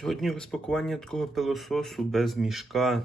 Сьогодні розпакування такого пилососу без мішка.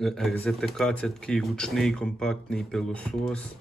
РЗТК це такий ручний компактний пилосос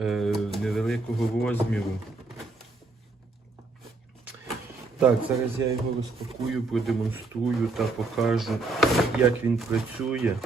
е, невеликого розміру. Так, зараз я його розпакую, продемонструю та покажу, як він працює.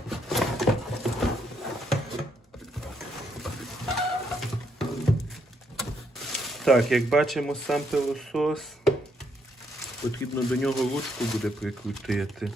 Так, як бачимо, сам пилосос, потрібно до нього ручку буде прикрутити.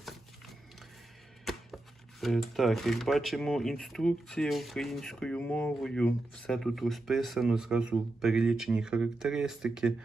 Е, Так, як бачимо, інструкція українською мовою, все тут розписано, зразу перелічені характеристики,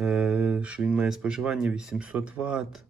е, що він має споживання 800 Вт.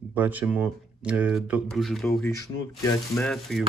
Бачимо е, дуже довгий шнур, 5 метрів.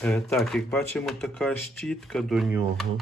Так, як бачимо, така щітка до нього.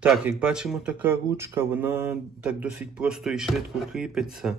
Так, як бачимо, така ручка, вона так досить просто і швидко кріпиться.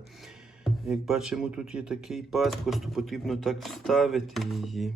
Як бачимо, тут є такий паз, просто потрібно так вставити її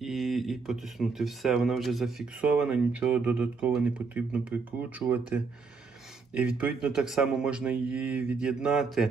і, і потиснути. Все, вона вже зафіксована, нічого додатково не потрібно прикручувати. І відповідно так само можна її від'єднати.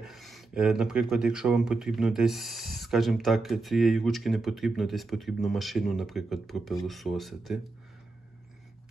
Е, Наприклад, якщо вам потрібно десь, скажімо так, цієї ручки не потрібно, десь потрібно машину, наприклад, пропилососити.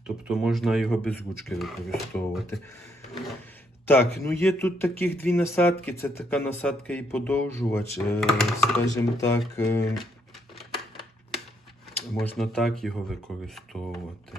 Тобто можна його без ручки використовувати. Так, ну є тут таких дві насадки. Це така насадка і подовжувач. Е, Скажімо так, е, можна так його використовувати.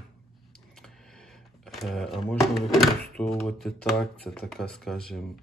Е, А можна використовувати так. Це така, скажімо,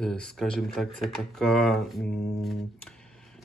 е, скажімо так, це така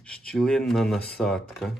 щілинна насадка.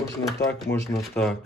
Можна так, можна так.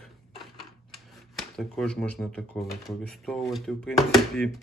Також можна тако використовувати. В принципі,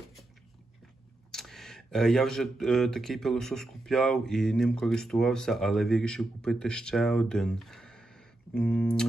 я вже е, такий пилосос купляв і ним користувався, але вирішив купити ще один.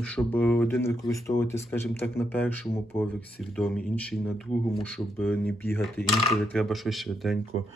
Щоб один використовувати, скажімо так, на першому поверсі в домі, інший на другому, щоб не бігати. Інколи треба щось швиденько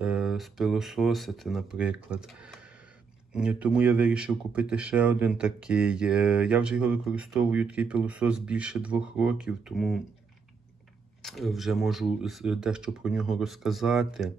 е, спилососити, наприклад. Е, Тому я вирішив купити ще один такий. Е, Я вже його використовую такий пилосос більше двох років, тому е, вже можу дещо про нього розказати.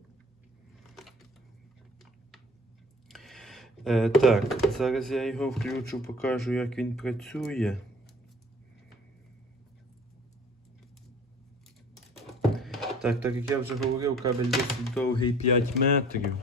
Е, Так, зараз я його включу, покажу, як він працює. Так, так як я вже говорив, кабель досить довгий 5 метрів.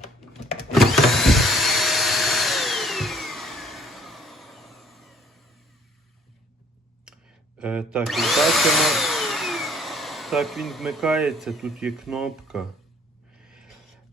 Е, так, і бачимо. Так, він вмикається, тут є кнопка.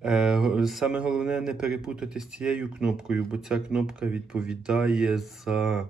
Е, саме головне не перепутати з цією кнопкою, бо ця кнопка відповідає за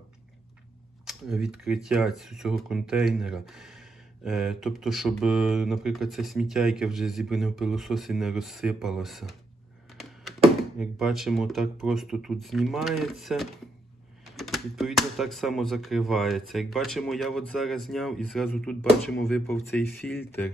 відкриття цього контейнера. Е, тобто, щоб, е, наприклад, це сміття, яке вже зібране в пилососі, не розсипалося. Як бачимо, так просто тут знімається. Відповідно, так само закривається. Як бачимо, я от зараз зняв і зразу тут бачимо випав цей фільтр.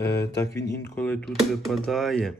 Е, так, він інколи тут випадає.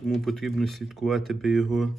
Тому потрібно слідкувати, би його,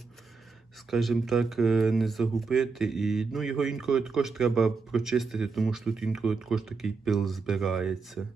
скажімо так, е, не загубити. І ну, його інколи також треба прочистити, тому що тут інколи також такий пил збирається. Е,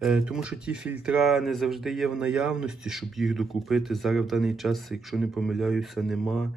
Тому що ті фільтра не завжди є в наявності, щоб їх докупити. Зараз в даний час, якщо не помиляюся, нема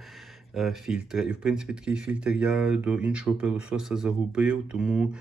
е, фільтра. І в принципі такий фільтр я до іншого пилососа загубив, тому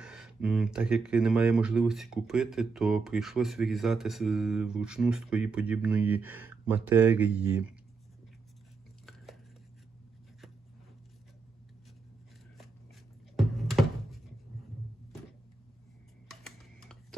так як немає можливості купити, то прийшлось вирізати вручну з такої подібної матерії.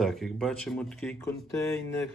Так, як бачимо, такий контейнер.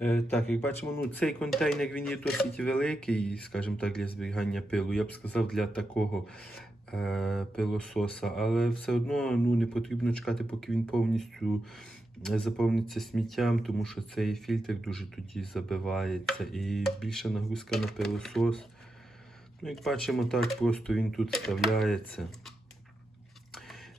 Е, Так, як бачимо, ну, цей контейнер він є досить великий, скажімо так, для зберігання пилу. Я б сказав, для такого е, пилососа, але все одно ну, не потрібно чекати, поки він повністю заповниться сміттям, тому що цей фільтр дуже тоді забивається і більша нагрузка на пилосос. Ну, як бачимо, так просто він тут вставляється.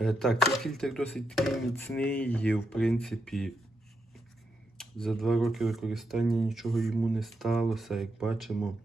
Е, Так, цей фільтр досить такий міцний, в принципі, за два роки використання нічого йому не сталося, як бачимо.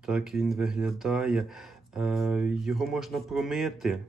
Так він виглядає. Е, Його можна промити.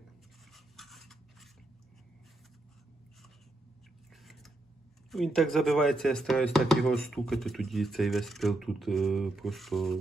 Ну, Він так забивається, я стараюсь так його стукати, тоді цей весь пил тут е, просто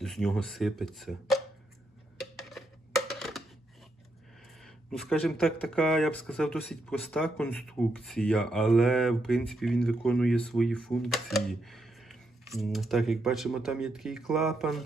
з нього сипеться. Ну, скажімо так, така, я б сказав, досить проста конструкція, але в принципі він виконує свої функції. Так, як бачимо, там є такий клапан,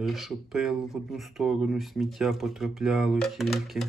е, щоб пил в одну сторону сміття потрапляло тільки.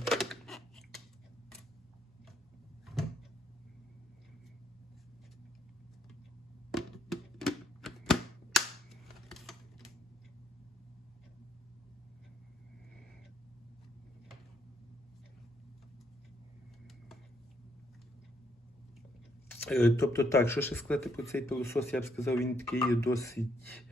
Тобто так, що ще сказати про цей пилосос, я б сказав, він такий досить,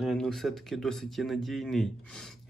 е, ну, все-таки досить є надійний.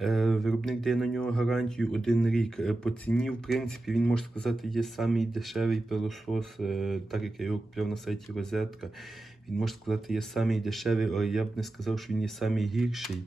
Е, Виробник дає на нього гарантію один рік. Е, По ціні, в принципі, він можна сказати, є самий дешевий пилосос, е, так як я його купляв на сайті Розетка. Він можна сказати, є самий дешевий, але я б не сказав, що він є самий гірший.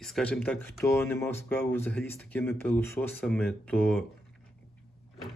І скажімо так, хто не мав справу взагалі з такими пилососами, то Е,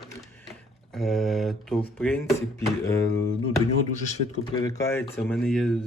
то в принципі е, ну, до нього дуже швидко привикається. У мене є, е,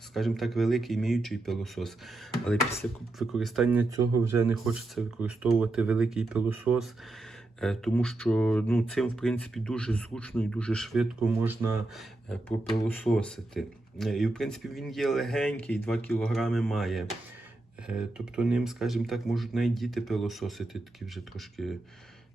скажімо так, великий міючий пилосос. Але після використання цього вже не хочеться використовувати великий пилосос, е, тому що ну, цим в принципі дуже зручно і дуже швидко можна е, пропилососити. Е, І в принципі він є легенький, 2 кілограми має. Е, Тобто ним, скажімо так, можуть навіть діти пилососити, такі вже трошки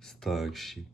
старші.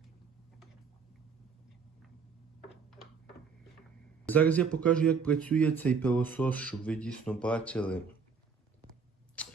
Зараз я покажу, як працює цей пилосос, щоб ви дійсно бачили.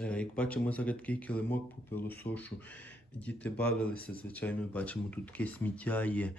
Е, Як бачимо, зараз такий килимок по пилосошу. Діти бавилися, звичайно, бачимо, тут таке сміття є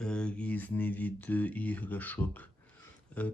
е, різне від е, іграшок.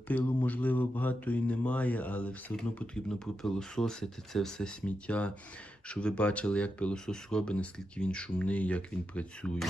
Пилу, можливо, багато і немає, але все одно потрібно пропилососити це все сміття, щоб ви бачили, як пилосос робить, наскільки він шумний, як він працює.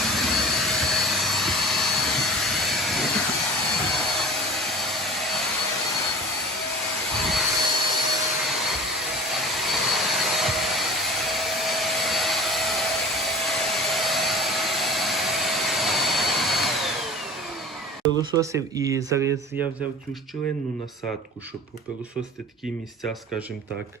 Пилососив і зараз я взяв цю щілинну насадку, щоб пропилососити такі місця, скажімо так.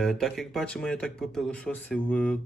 Так, як бачимо, я так пропилососив е,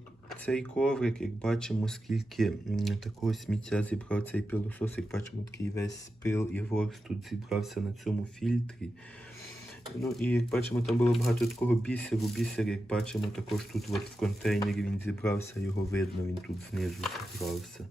цей коврик, як бачимо, скільки такого сміття зібрав цей пилосос, як бачимо, такий весь пил і ворс тут зібрався на цьому фільтрі. Ну і як бачимо, там було багато такого бісеру. Бісер, як бачимо, також тут от в контейнері він зібрався, його видно, він тут знизу зібрався.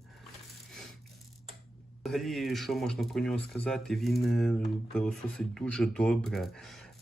Взагалі, що можна про нього сказати, він е, пилососить дуже добре.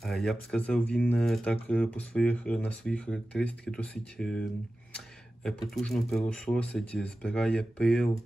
Я б сказав, він е, так е, по своїх, е, на свої характеристики досить потужно пилососить, збирає пил.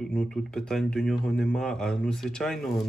Ну, тут питань до нього нема. А ну, звичайно,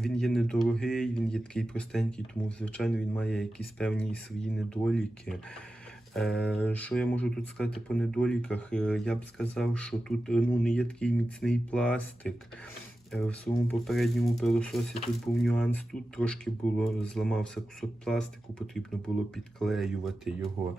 він є недорогий, він є такий простенький, тому звичайно він має якісь певні свої недоліки. Що я можу тут сказати по недоліках? Я б сказав, що тут ну, не є такий міцний пластик. Е, В своєму попередньому пилососі тут був нюанс, тут трошки було зламався кусок пластику, потрібно було підклеювати його.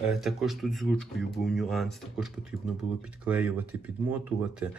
Е, Також тут з ручкою був нюанс, також потрібно було підклеювати, підмотувати.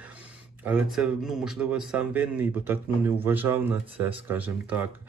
Але це, ну, можливо, сам винний, бо так ну, не вважав на це, скажімо так.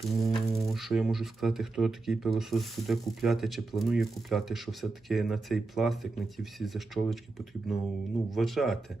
Тому що я можу сказати, хто такий пилосос буде купляти чи планує купляти, що все-таки на цей пластик, на ті всі защолочки потрібно ну, вважати.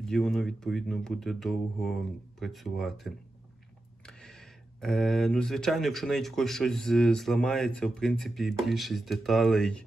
Тоді воно, відповідно, буде довго працювати. Е, ну, звичайно, якщо навіть в когось щось зламається, в принципі, більшість деталей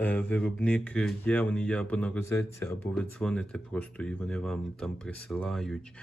е, виробник є, вони є або на розетці, або ви дзвоните просто і вони вам там присилають.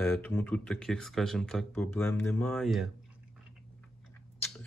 Е, тому тут таких, скажімо так, проблем немає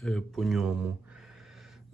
е, по ньому.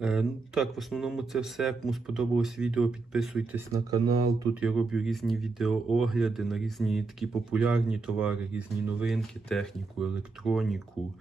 Е, Ну, так, в основному це все. Кому сподобалось відео, підписуйтесь на канал. Тут я роблю різні відеоогляди на різні такі популярні товари, різні новинки, техніку, електроніку.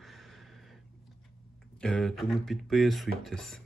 Е, Тому підписуйтесь.